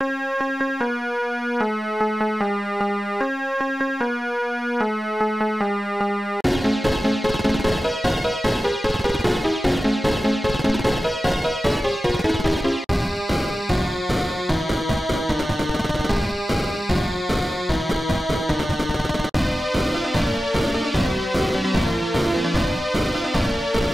Música